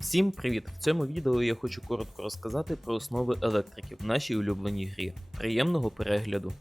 Всім привіт! В цьому відео я хочу коротко розказати про основи електрики в нашій улюбленій грі. Приємного перегляду!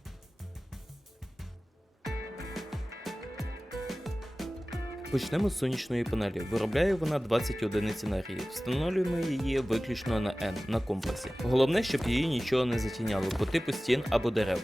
Почнемо з сонячної панелі. Виробляє вона 20 одиниць енергії. Встановлюємо її виключно на N на компасі. Головне, щоб її нічого не затіняло по типу стін або дерев.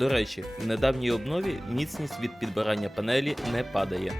До речі, в недавній обнові міцність від підбирання панелі не падає.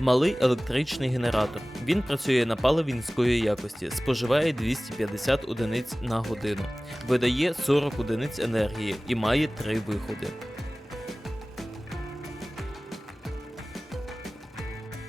Малий електричний генератор. Він працює на паливі низької якості, споживає 250 одиниць на годину, видає 40 одиниць енергії і має 3 виходи.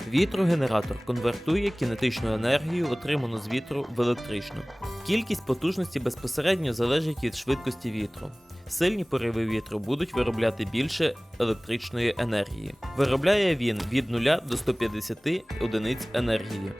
Вітрогенератор конвертує кінетичну енергію, отриману з вітру, в електричну. Кількість потужності безпосередньо залежить від швидкості вітру. Сильні пориви вітру будуть виробляти більше електричної енергії. Виробляє він від 0 до 150 одиниць енергії.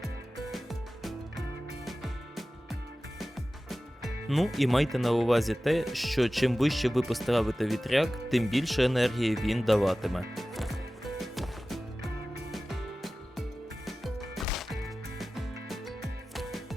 Ну і майте на увазі те, що чим вище ви поставите вітряк, тим більше енергії він даватиме.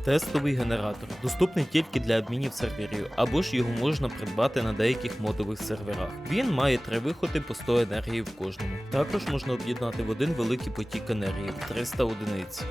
Тестовий генератор доступний тільки для адмінів серверів, або ж його можна придбати на деяких модових серверах. Він має три виходи по 100 енергії в кожному. Також можна об'єднати в один великий потік енергії 300 одиниць.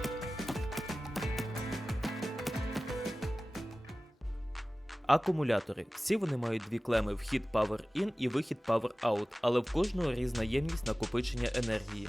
Акумулятори. Всі вони мають дві клеми вхід Power In і вихід Power Out, але в кожного різна ємність накопичення енергії.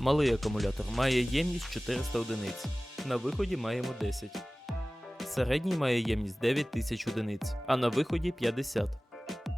Малий акумулятор має ємність 400 одиниць. На виході маємо 10. Середній має ємність 9000 одиниць, а на виході 50.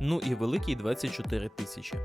Ну і великий 24 тисячі.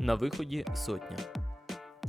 На виході сотня.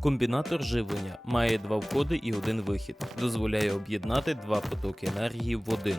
Комбінатор живлення має два входи і один вихід. Дозволяє об'єднати два потоки енергії в один.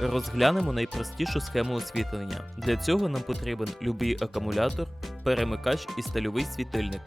Розглянемо найпростішу схему освітлення. Для цього нам потрібен любий акумулятор, перемикач і стальовий світильник.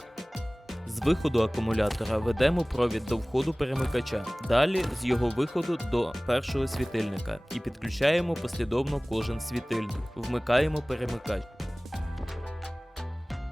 З виходу акумулятора ведемо провід до входу перемикача, далі з його виходу до першого світильника і підключаємо послідовно кожен світильник. Вмикаємо перемикач.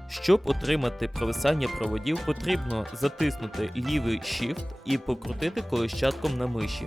Щоб отримати провисання проводів, потрібно затиснути лівий Shift і покрутити колищатком на миші.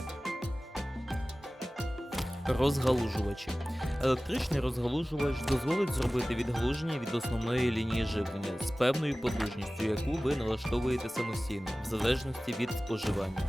Розгалужувачі. Електричний розгалужувач дозволить зробити відгалуження від основної лінії живлення з певною потужністю, яку ви налаштовуєте самостійно, в залежності від споживання.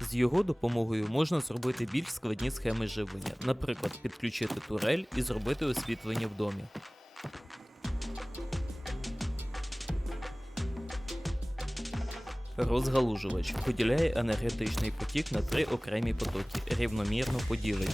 З його допомогою можна зробити більш складні схеми живлення, наприклад, підключити турель і зробити освітлення в домі. Розгалужувач поділяє енергетичний потік на три окремі потоки, рівномірно поділені.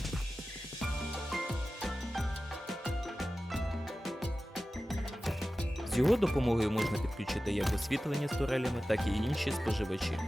З його допомогою можна підключити як освітлення з турелями, так і інші споживачі.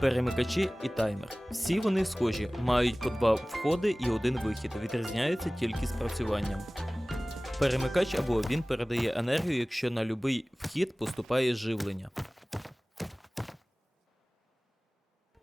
Перемикачі і таймер. Всі вони схожі, мають по два входи і один вихід, відрізняються тільки спрацюванням. Перемикач або він передає енергію, якщо на будь-який вхід поступає живлення.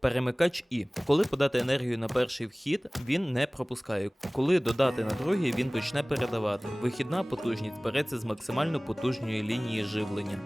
Перемикач І. Коли подати енергію на перший вхід, він не пропускає. Коли додати на другий, він почне передавати. Вихідна потужність береться з максимально потужної лінії живлення.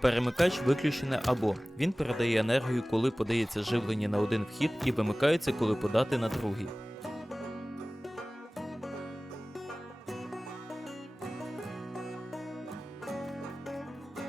Перемикач виключене або він передає енергію, коли подається живлення на один вхід і вимикається, коли подати на другий.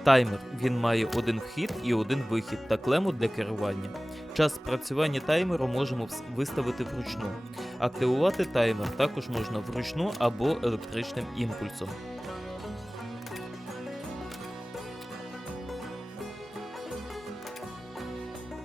Таймер він має один вхід і один вихід та клему для керування. Час спрацювання таймеру можемо виставити вручну. Активувати таймер також можна вручну або електричним імпульсом.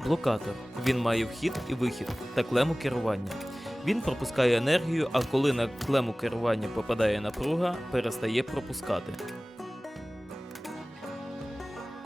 Блокатор. Він має вхід і вихід та клему керування. Він пропускає енергію, а коли на клему керування попадає напруга, перестає пропускати.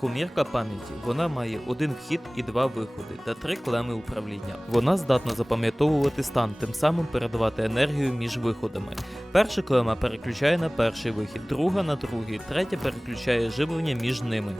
Комірка пам'яті. Вона має один вхід і два виходи та три клеми управління. Вона здатна запам'ятовувати стан, тим самим передавати енергію між виходами. Перша клема переключає на перший вихід, друга на другий, третя переключає живлення між ними.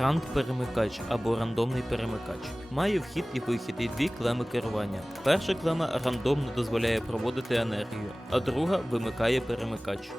Ранд перемикач або рандомний перемикач. Має вхід і вихід і дві клеми керування. Перша клема рандомно дозволяє проводити енергію, а друга вимикає перемикач.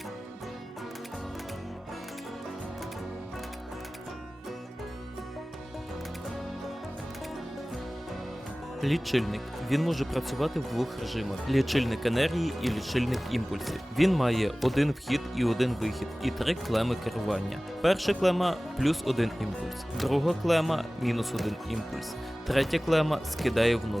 Лічильник. Він може працювати в двох режимах: лічильник енергії і лічильник імпульсів. Він має один вхід і один вихід, і три клеми керування. Перша клема плюс один імпульс, друга клема мінус один імпульс, третя клема скидає в нуль.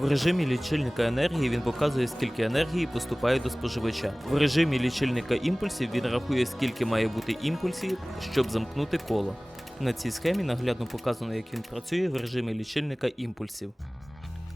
В режимі лічильника енергії він показує, скільки енергії поступає до споживача. В режимі лічильника імпульсів він рахує, скільки має бути імпульсів, щоб замкнути коло. На цій схемі наглядно показано, як він працює в режимі лічильника імпульсів.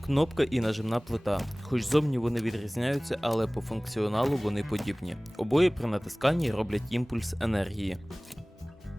Кнопка і нажимна плита. Хоч зовні вони відрізняються, але по функціоналу вони подібні. Обоє при натисканні роблять імпульс енергії.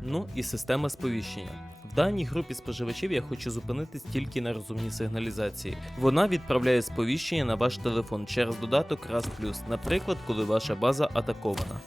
Ну і система сповіщення. В даній групі споживачів я хочу зупинитись тільки на розумній сигналізації. Вона відправляє сповіщення на ваш телефон через додаток Rust Plus, наприклад, коли ваша база атакована.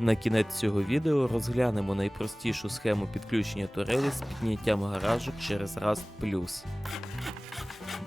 На кінець цього відео розглянемо найпростішу схему підключення турелі з підняттям гаражок через Rust Plus.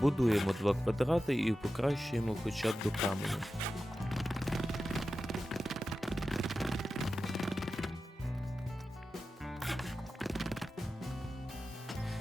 Будуємо два квадрати і покращуємо хоча б до каменю.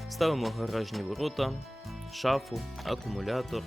Ставимо гаражні ворота, шафу, акумулятор,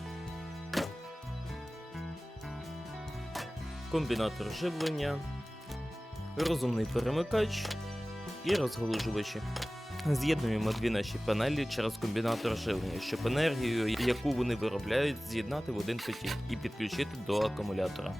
комбінатор живлення, розумний перемикач і розгалужувачі. З'єднуємо дві наші панелі через комбінатор живлення, щоб енергію, яку вони виробляють, з'єднати в один потік і підключити до акумулятора.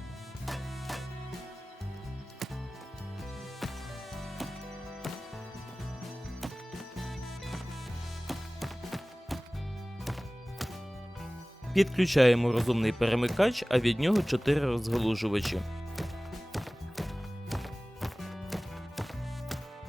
Підключаємо розумний перемикач, а від нього 4 розгалужувачі.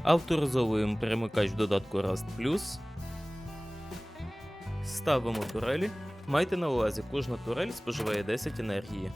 Авторизовуємо перемикач додатку Rust Plus. Ставимо турелі. Майте на увазі, кожна турель споживає 10 енергії.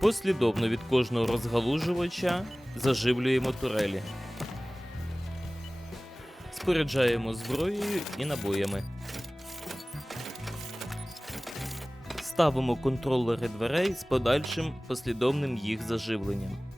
Послідовно від кожного розгалужувача заживлюємо турелі. Споряджаємо зброєю і набоями. Ставимо контролери дверей з подальшим послідовним їх заживленням.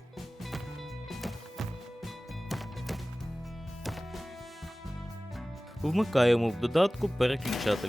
Вмикаємо в додатку переключатель.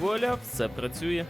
Вуаля, все працює.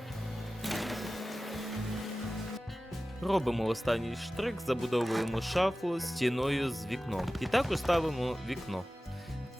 Робимо останній штрих, забудовуємо шафу стіною з вікном. І також ставимо вікно.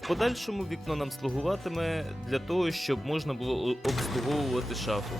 В подальшому вікно нам слугуватиме для того, щоб можна було обслуговувати шафу.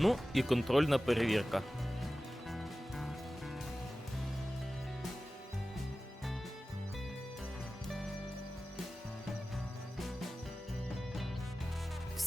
Ну і контрольна перевірка.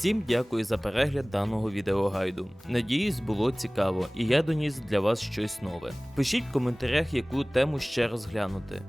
Всім дякую за перегляд даного відеогайду. Надіюсь, було цікаво, і я доніс для вас щось нове. Пишіть в коментарях, яку тему ще розглянути.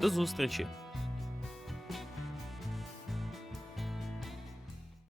До зустрічі!